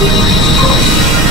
Oh, my God.